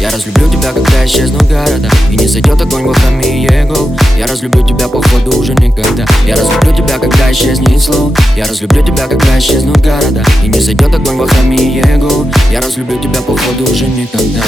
Я разлюблю тебя, когда исчезнут города. И не зайдет огонь в храме его Я разлюблю тебя, походу, уже никогда. Я разлюблю тебя, когда исчезнет слов Я разлюблю тебя, когда исчезнут города. И не зайдет огонь в храме его Я разлюблю тебя, походу, уже никогда.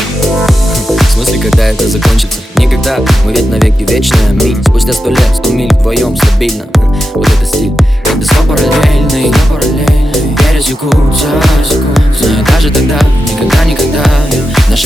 В смысле, когда это закончится? Никогда, мы ведь навеки вечная Ми, спустя сто лет, сто миль вдвоем стабильно. Вот это стиль. Когда снова параллельный, параллельный. Пересекутся, знаю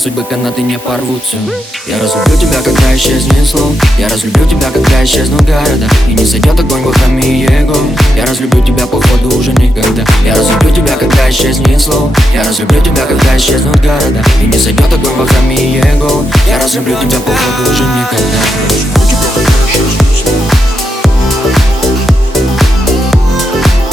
судьбы канаты не порвутся. Я разлюблю тебя, когда исчезнет слов Я разлюблю тебя, когда исчезнут города. И не зайдет огонь в храме его. Я разлюблю тебя, походу, уже никогда. Я разлюблю тебя, когда исчезнет слов Я разлюблю тебя, когда исчезнут города. И не зайдет огонь в храме его. Я разлюблю тебя, походу, уже никогда. Распят,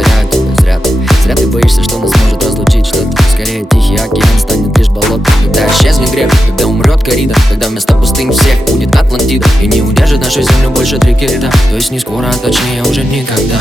Повторяю тебе зря ты Зря ты боишься, что нас может разлучить Что-то. Скорее тихий океан станет лишь болотом. Когда исчезнет греб, когда умрет корида Когда вместо пустынь всех будет Атлантида. И не удержит нашу землю больше три кита. То есть не скоро, а точнее уже Никогда,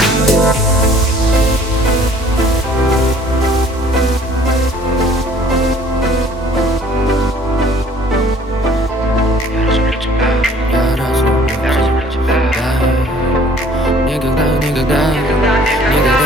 никогда Никогда, никогда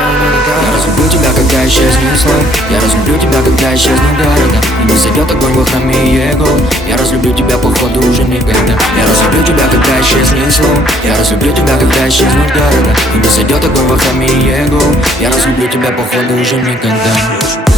Я разлюблю тебя, когда исчезнет слов Я разлюблю тебя, когда исчезнут города. И не зайдет огонь в храме его. Я разлюблю тебя, походу, уже никогда Я разлюблю тебя, когда исчезнет слов Я разлюблю тебя, когда исчезнут города. И не зайдет огонь в храме его. Я разлюблю тебя, походу, уже никогда